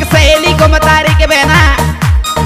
एक सहेली को मतारी के बहना।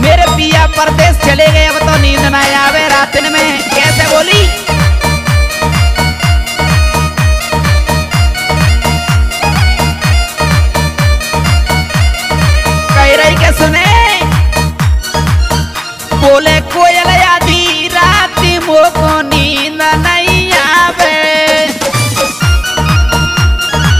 मेरे पिया परदेश चले गए, अब तो नींद ना आवे रात में।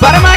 para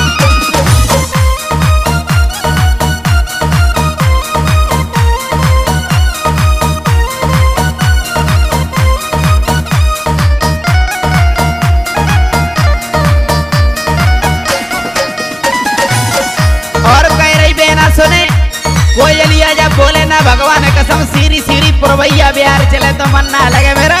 వానక సమ సిరి సిరి పురవయ్య బ్యారు చెల్లెతో మన్నా అలాగే మేరా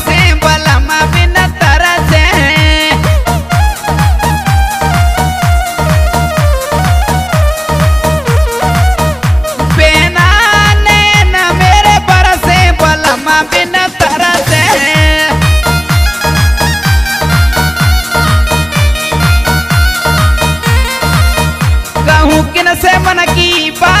से मन की बात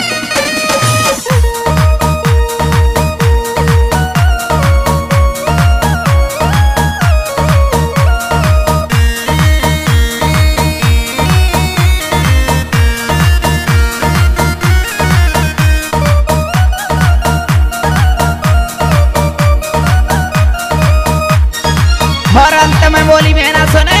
और अंत में बोली बहना सुने।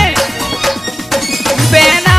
बहना